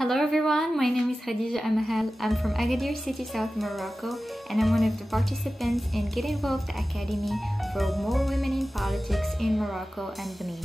Hello everyone, my name is Khadija Amahal. I'm from Agadir City, South Morocco, and I'm one of the participants in Get Involved Academy for more women in politics in Morocco and Benin.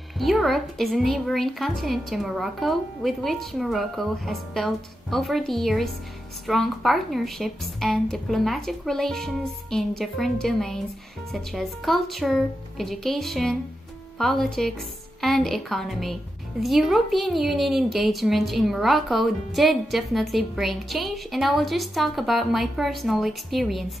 Europe is a neighboring continent to Morocco, with which Morocco has built over the years strong partnerships and diplomatic relations in different domains such as culture, education, politics, and economy. The European Union engagement in Morocco did definitely bring change, and I will just talk about my personal experience.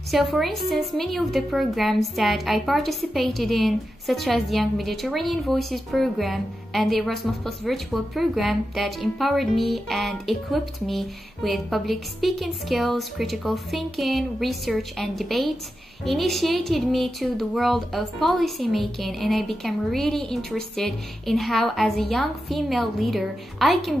So, for instance, many of the programs that I participated in, such as the Young Mediterranean Voices program and the Erasmus Plus virtual program, that empowered me and equipped me with public speaking skills, critical thinking, research, and debate, initiated me to the world of policy making, and I became really interested in how, as a young female leader, I can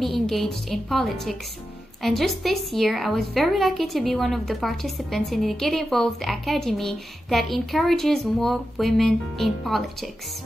be engaged in politics. And just this year, I was very lucky to be one of the participants in the Get Involved Academy that encourages more women in politics.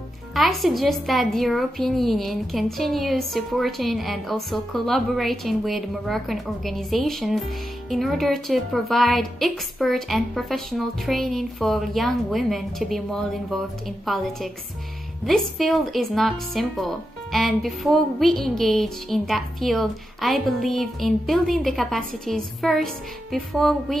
I suggest that the European Union continues supporting and also collaborating with Moroccan organizations in order to provide expert and professional training for young women to be more involved in politics. This field is not simple and before we engage in that field, I believe in building the capacities first before we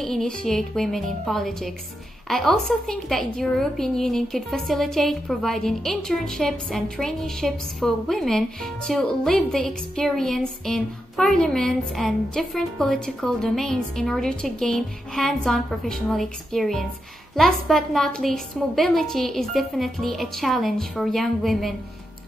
initiate women in politics. I also think that European Union could facilitate providing internships and traineeships for women to live the experience in parliaments and different political domains in order to gain hands-on professional experience. Last but not least, mobility is definitely a challenge for young women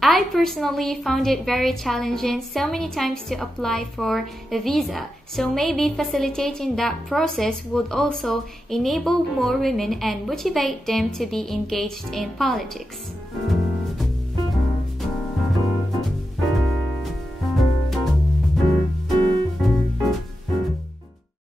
I personally found it very challenging so many times to apply for a visa, so maybe facilitating that process would also enable more women and motivate them to be engaged in politics.